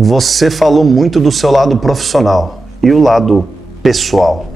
Você falou muito do seu lado profissional e o lado pessoal.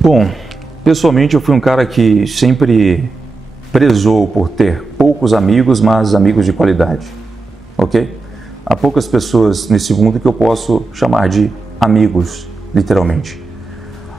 Bom, pessoalmente eu fui um cara que sempre prezou por ter poucos amigos, mas amigos de qualidade. Ok? Há poucas pessoas nesse mundo que eu posso chamar de amigos, literalmente.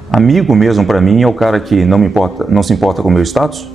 Amigo mesmo para mim é o cara que não, me importa, não se importa com o meu status,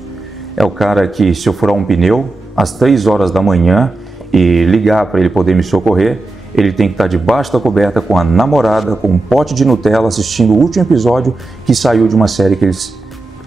é o cara que se eu furar um pneu às 3 horas da manhã e ligar para ele poder me socorrer, ele tem que estar debaixo da coberta com a namorada, com um pote de Nutella, assistindo o último episódio que saiu de uma série que eles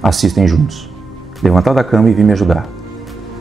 assistem juntos. Levantar da cama e vir me ajudar.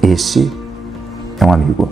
Esse é um amigo.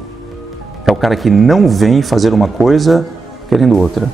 É o cara que não vem fazer uma coisa querendo outra.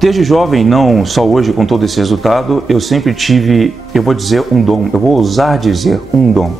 Desde jovem, não só hoje com todo esse resultado, eu sempre tive, eu vou dizer um dom, eu vou ousar dizer um dom,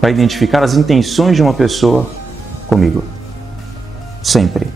para identificar as intenções de uma pessoa comigo. Sempre.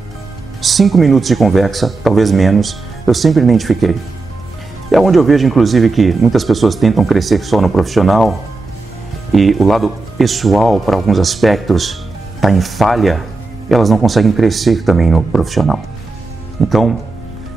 Cinco minutos de conversa, talvez menos, eu sempre identifiquei. É onde eu vejo, inclusive, que muitas pessoas tentam crescer só no profissional e o lado pessoal, para alguns aspectos, está em falha, elas não conseguem crescer também no profissional. Então,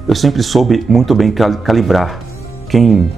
eu sempre soube muito bem calibrar quem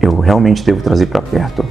eu realmente devo trazer para perto,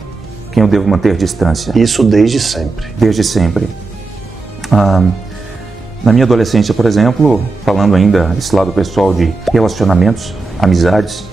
quem eu devo manter distância. Isso desde sempre. Desde sempre. Ah, na minha adolescência, por exemplo, falando ainda desse lado pessoal de relacionamentos, amizades,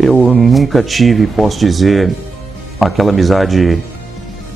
eu nunca tive, posso dizer, aquela amizade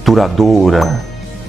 duradoura,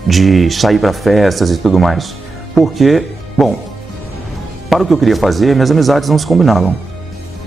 de sair para festas e tudo mais. Porque, bom, para o que eu queria fazer, minhas amizades não se combinavam.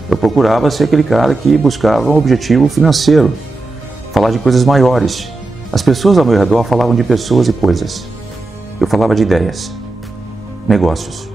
Eu procurava ser aquele cara que buscava um objetivo financeiro, falar de coisas maiores. As pessoas ao meu redor falavam de pessoas e coisas. Eu falava de ideias, negócios.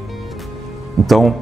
Então,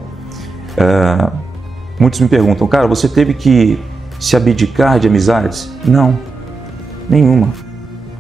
uh, muitos me perguntam, cara, você teve que se abdicar de amizades? Não, nenhuma.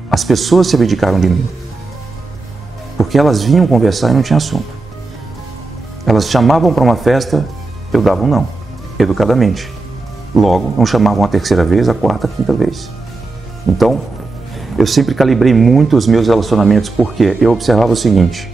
As pessoas se abdicaram de mim. Porque elas vinham conversar e não tinha assunto. Elas chamavam para uma festa, eu dava um não, educadamente. Logo, não chamavam a terceira vez, a quarta, a quinta vez. Então, eu sempre calibrei muito os meus relacionamentos porque eu observava o seguinte: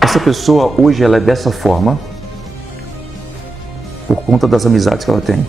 essa pessoa hoje ela é dessa forma por conta das amizades que ela tem.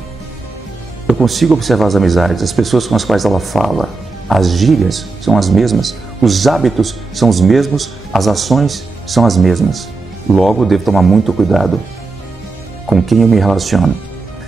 Eu consigo observar as amizades, as pessoas com as quais ela fala. As gírias são as mesmas, os hábitos são os mesmos, as ações são as mesmas. Logo, devo tomar muito cuidado com quem eu me relaciono.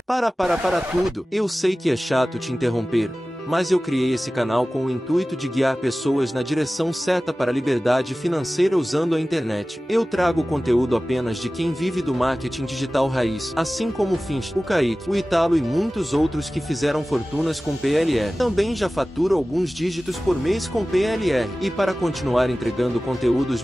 Para, para, para tudo. Eu sei que é chato te interromper, mas eu criei esse canal com o intuito de guiar pessoas na direção certa para a liberdade financeira usando a internet. Eu trago conteúdo apenas de quem vive do marketing digital raiz, assim como o Finch, o Kaique, o Italo e muitos outros que fizeram fortunas com PLR. Também já faturo alguns dígitos por mês com PLR. E para continuar entregando conteúdos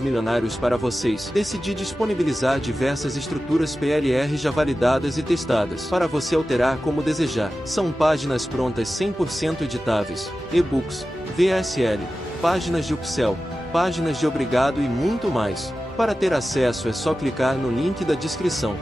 milionários para vocês, decidi disponibilizar diversas estruturas PLR já validadas e testadas para você alterar como desejar. São páginas prontas 100% editáveis, e-books, VSL, páginas de upsell, páginas de obrigado e muito mais. Para ter acesso é só clicar no link da descrição.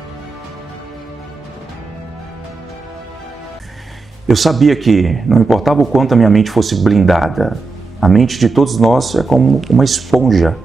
Eu sabia que não importava o quanto a minha mente fosse blindada, a mente de todos nós é como uma esponja.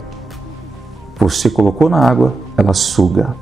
Você colocou na água, ela suga.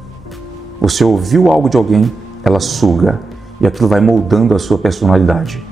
Você ouviu algo de alguém, ela suga. E aquilo vai moldando a sua personalidade.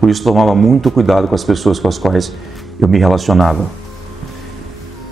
Por isso tomava muito cuidado com as pessoas com as quais eu me relacionava.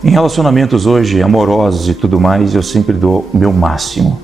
Em relacionamentos hoje amorosos e tudo mais, eu sempre dou o meu máximo.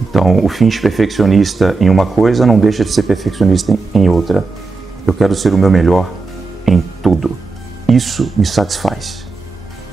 Então, o fim de perfeccionista em uma coisa não deixa de ser perfeccionista em outra. Eu quero ser o meu melhor em tudo. Isso me satisfaz.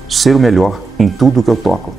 Ser o melhor em tudo que eu toco.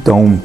Então,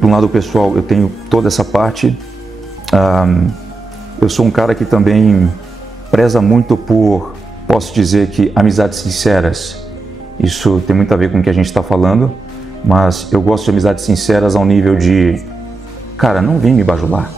do lado pessoal, eu tenho toda essa parte. Um, eu sou um cara que também preza muito por, posso dizer que, amizades sinceras. Isso tem muito a ver com o que a gente está falando, mas eu gosto de amizades sinceras ao nível de, cara, não vem me bajular.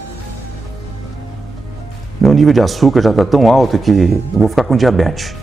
Meu nível de açúcar já está tão alto que eu vou ficar com diabetes.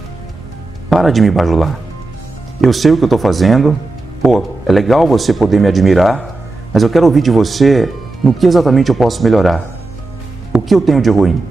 Para de me bajular. Eu sei o que eu estou fazendo. Pô, é legal você poder me admirar, mas eu quero ouvir de você no que exatamente eu posso melhorar. O que eu tenho de ruim?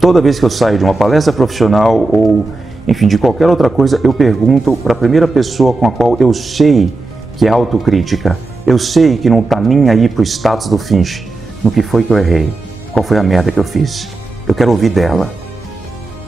Toda vez que eu saio de uma palestra profissional ou enfim, de qualquer outra coisa, eu pergunto para a primeira pessoa com a qual eu sei que é autocrítica. Eu sei que não está nem aí pro status do Finch, no que foi que eu errei, qual foi a merda que eu fiz. Eu quero ouvir dela.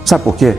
Sabe por quê?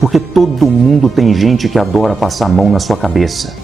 Porque todo mundo tem gente que adora passar a mão na sua cabeça.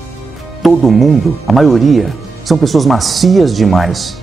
Todo mundo, a maioria, são pessoas macias demais.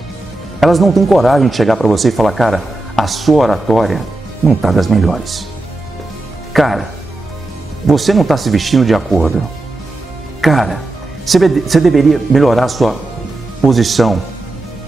Elas não têm coragem de chegar para você e falar, cara, a sua oratória não está das melhores. Cara, você não está se vestindo de acordo. Cara, você, você deveria melhorar a sua posição,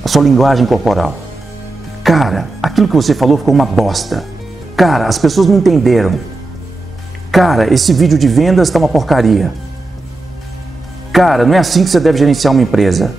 a sua linguagem corporal. Cara, aquilo que você falou ficou uma bosta. Cara, as pessoas não entenderam. Cara, esse vídeo de vendas está uma porcaria. Cara, não é assim que você deve gerenciar uma empresa.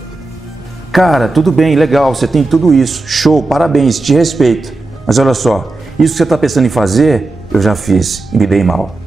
Cara, tudo bem, legal, você tem tudo isso, show, parabéns, te respeito. Mas olha só, isso que você está pensando em fazer, eu já fiz e me dei mal.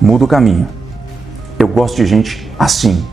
Muda o caminho. Eu gosto de gente assim.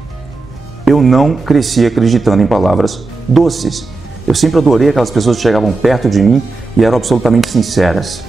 Eu não cresci acreditando em palavras doces. Eu sempre adorei aquelas pessoas que chegavam perto de mim e eram absolutamente sinceras.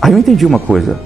Aí eu entendi uma coisa.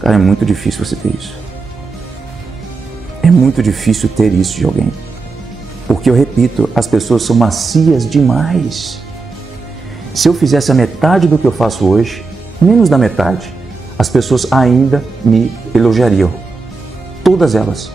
Cara, é muito difícil você ter isso. É muito difícil ter isso de alguém. Porque eu repito, as pessoas são macias demais. Se eu fizesse a metade do que eu faço hoje, menos da metade, as pessoas ainda me elogiariam. Todas elas.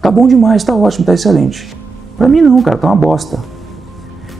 Tá bom demais, tá ótimo, tá excelente. Para mim não, cara, tá uma bosta.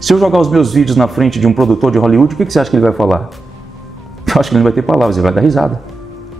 Se eu jogar os meus vídeos na frente de um produtor de Hollywood, o que, você acha que ele vai falar? Eu acho que ele não vai ter palavras, ele vai dar risada.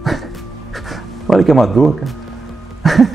Olha que amador, cara.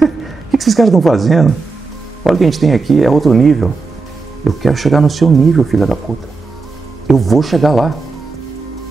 o que, que esses caras estão fazendo? Olha o que a gente tem aqui, é outro nível. Eu quero chegar no seu nível, filha da puta. Eu vou chegar lá.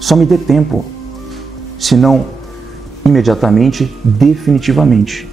Só me dê tempo. Se não imediatamente, definitivamente.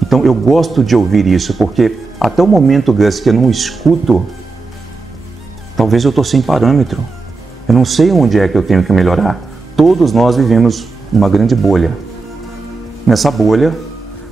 Então eu gosto de ouvir isso, porque até o momento, Gus, que eu não escuto, talvez eu estou sem parâmetro. Eu não sei onde é que eu tenho que melhorar. Todos nós vivemos uma grande bolha. Nessa bolha,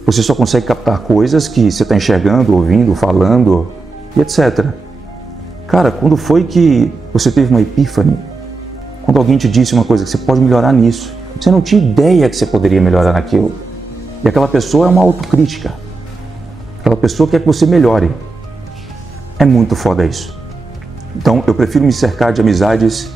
você só consegue captar coisas que você está enxergando, ouvindo, falando e etc. Cara, quando foi que você teve uma epífane? Quando alguém te disse uma coisa que você pode melhorar nisso, você não tinha ideia que você poderia melhorar naquilo. E aquela pessoa é uma autocrítica. Aquela pessoa quer que você melhore. É muito foda isso. Então eu prefiro me cercar de amizades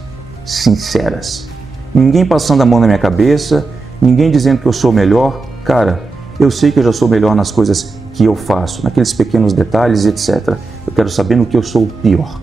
sinceras. Ninguém passando a mão na minha cabeça, ninguém dizendo que eu sou melhor. Cara, eu sei que eu já sou melhor nas coisas que eu faço, naqueles pequenos detalhes, etc. Eu quero saber no que eu sou o pior.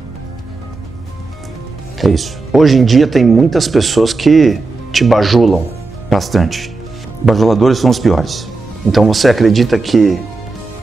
É isso. Hoje em dia tem muitas pessoas que te bajulam. Bastante. Bajuladores são os piores. Então você acredita que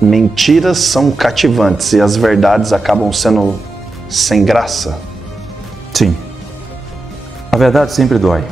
mentiras são cativantes e as verdades acabam sendo sem graça? Sim. A verdade sempre dói.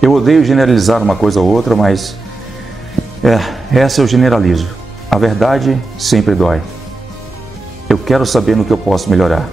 Eu odeio generalizar uma coisa ou outra, mas é, essa eu generalizo. A verdade sempre dói. Eu quero saber no que eu posso melhorar.